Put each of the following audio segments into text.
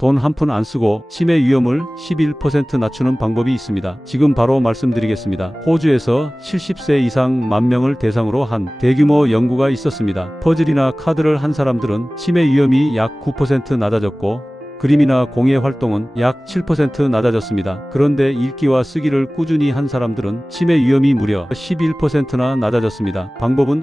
돈 한 푼 안 쓰고 치매 위험을 11% 낮추는 방법이 있습니다. 지금 바로 말씀드리겠습니다. 호주에서 70세 이상 만 명을 대상으로 한 대규모 연구가 있었습니다. 퍼즐이나 카드를 한 사람들은 치매 위험이 약 9% 낮아졌고 그림이나 공예 활동은 약 7% 낮아졌습니다. 그런데 읽기와 쓰기를 꾸준히 한 사람들은 치매 위험이 무려 11%나 낮아졌습니다. 방법은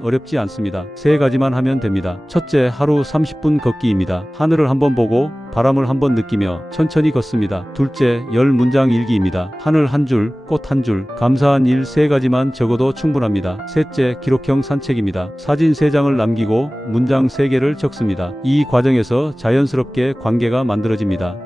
어렵지 않습니다. 세 가지만 하면 됩니다. 첫째, 하루 30분 걷기입니다. 하늘을 한번 보고 바람을 한번 느끼며 천천히 걷습니다. 둘째, 열 문장 일기입니다. 하늘 한 줄, 꽃 한 줄, 감사한 일 세 가지만 적어도 충분합니다. 셋째, 기록형 산책입니다. 사진 세 장을 남기고 문장 세 개를 적습니다. 이 과정에서 자연스럽게 관계가 만들어집니다.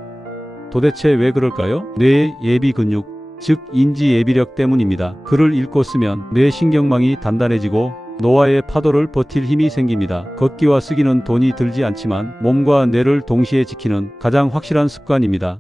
도대체 왜 그럴까요? 뇌의 예비 근육, 즉 인지 예비력 때문입니다. 글을 읽고 쓰면 뇌 신경망이 단단해지고 노화의 파도를 버틸 힘이 생깁니다. 걷기와 쓰기는 돈이 들지 않지만 몸과 뇌를 동시에 지키는 가장 확실한 습관입니다.